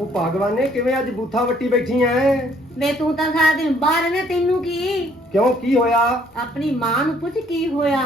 ਉਹ ਭਗਵਾਨੇ ਕਿਵੇਂ ਅੱਜ ਬੂਥਾ ਵੱਟੀ ਬੈਠੀ ਐ? ਵੇ ਤੂੰ ਤਾਂ ਸਾਰਾ ਦਿਨ ਬਾਹਰ ਨੇ ਤੈਨੂੰ ਕੀ? ਕਿਉਂ ਕੀ ਹੋਇਆ? ਆਪਣੀ ਮਾਂ ਨੂੰ ਪੁੱਛ ਕੀ ਹੋਇਆ?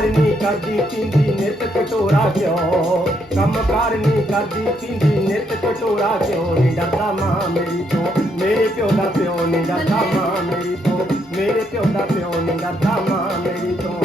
ਕੰਮ ਨਹੀਂ ਕਰਦੀ ਪੀਂਦੀ ਨਿਤ ਕਟੋਰਾ ਕਿਉਂ? ਕੰਮ ਕਾਰ ਨਹੀਂ ਕਰਦੀ ਪੀਂਦੀ ਨਿਤ ਕਟੋਰਾ ਕਿਉਂ? ਨਹੀਂ ਡਰਦਾ ਮਾਂ ਮੇਰੀ ਤੋਂ, ਮੇਰੇ ਪਿਓ ਦਾ ਪਿਓ ਨਹੀਂ ਡਰਦਾ ਮਾਂ ਮੇਰੀ ਤੋਂ, ਮੇਰੇ ਪਿਓ ਦਾ ਪਿਓ ਨਹੀਂ ਡਰਦਾ ਮਾਂ ਮੇਰੀ ਤੋਂ।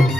ਮਾਂ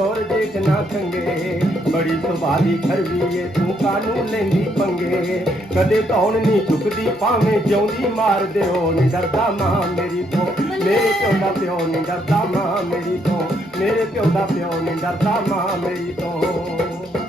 ਉਹਦੇ ਅੱਗੇ ਨਾ ਖੰਗੇ ਬੜੀ ਸੁਭਾਦੀ ਖਰਵੀ ਏ ਤੂੰ ਕਾਨੂੰ ਲੈਂਦੀ ਪੰਗੇ ਕਦੇ ਧੌਣ ਨਹੀਂ ਚੁੱਕਦੀ ਭਾਵੇਂ ਜਿਉਂਦੀ ਮਾਰ ਦਿਓ ਨੀ ਡਰਦਾ ਮਾਂ ਮੇਰੀ ਤੋਂ ਮੇਰੇ ਪਿਓ ਦਾ ਪਿਓ ਨਹੀਂ ਡਰਦਾ ਮਾਂ ਮੇਰੀ ਤੋਂ ਮੇਰੇ ਪਿਓ ਦਾ ਪਿਓ ਨਹੀਂ ਡਰਦਾ ਮਾਂ ਮੇਰੀ ਤੋਂ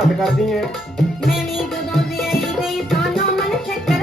ਘੱਟ ਕਰਦੀ ਐ ਮੈਂ ਵੀ ਜਦੋਂ ਵਿਆਹੀ ਗਈ ਸਾਂ ਨਮਨ ਚੱਕਰ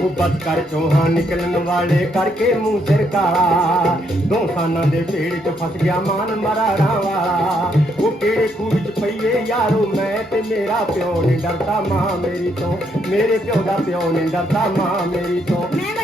ਉਹ ਬਸ ਚੋਹਾਂ ਨਿਕਲਣ ਵਾਲੇ ਕਰਕੇ ਮੂੰਹ ਸਿਰ ਕਾਲਾ ਦੋ ਸਾਨਾਂ ਦੇ ਢੇੜ 'ਚ ਫਸ ਗਿਆ ਮਾਨ ਮਰਾੜਾ ਵਾਲਾ ਉਹ ਕਿਹੜੇ ਖੂਹ ਚ ਪਈਏ ਯਾਰੋ, ਮੈਂ ਤੇ ਮੇਰਾ ਪਿਓ ਨਹੀਂ ਡਰਦਾ ਮਾਂ ਮੇਰੀ ਤੋਂ। ਮੇਰੇ ਪਿਓ ਦਾ ਪਿਓ ਨਹੀਂ ਡਰਦਾ ਮਾਂ ਮੇਰੀ ਤੋਂ। ਮੈਂ